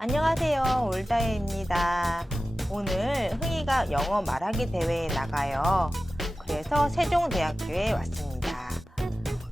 안녕하세요. 올다혜입니다. 오늘 흥이가 영어 말하기 대회에 나가요. 그래서 세종대학교에 왔습니다.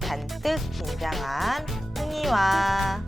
잔뜩 긴장한 흥이와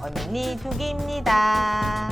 언니 두기입니다.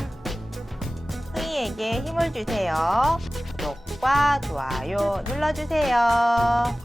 흥이에게 힘을 주세요. 구독과 좋아요 눌러주세요.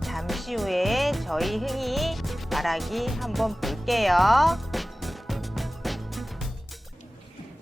잠시 후에 저희 흥이 말하기 한번 볼게요.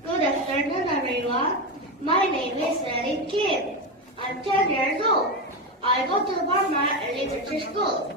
Good afternoon, everyone. My name is Ellie Kim. I'm 10 years old. I go to Burma Elementary School.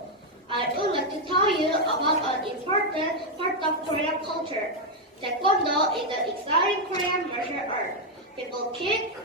I would like to tell you about an important part of Korean culture. Taekwondo is an exciting Korean martial art. People kick,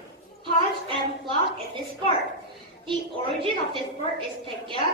punch, and block in this sport. The origin of this sport is taken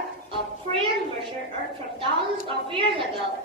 Korean from thousands of years ago.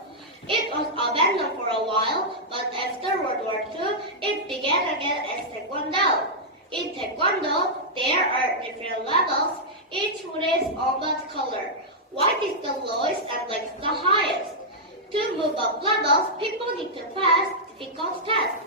It was abandoned for a while, but after World War II, it began again as Taekwondo. In Taekwondo, there are different levels, each with its own blood color. White is the lowest and black is the highest. To move up levels, people need to pass difficult tests.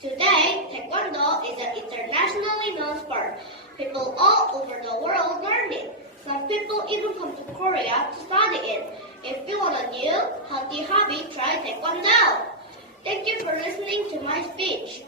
Today, Taekwondo is an internationally known sport. People all over the world learn it. Some people even come to Korea to study it. If you want a new, healthy hobby, try Taekwondo. Thank you for listening to my speech.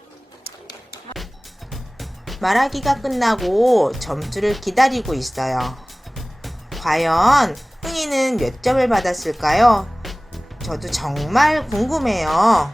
말하기가 끝나고 점수를 기다리고 있어요. 과연 흥이는 몇 점을 받았을까요? 저도 정말 궁금해요.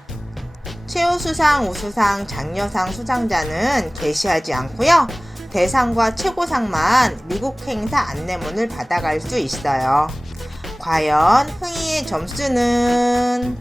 최우수상, 우수상, 장려상 수상자는 게시하지 않고요. 대상과 최고상만 미국 행사 안내문을 받아갈 수 있어요. 과연 흥이의 점수는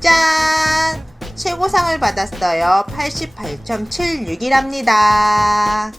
짠! 최고상을 받았어요. 88.76이랍니다.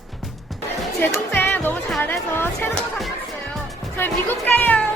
제 동생 너무 잘해서 최고상 탔어요. 저희 미국 가요.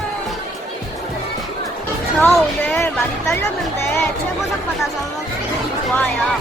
저 오늘 많이 떨렸는데 최고상 받아서 기분이 좋아요.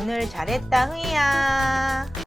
오늘 잘했다, 흥이야.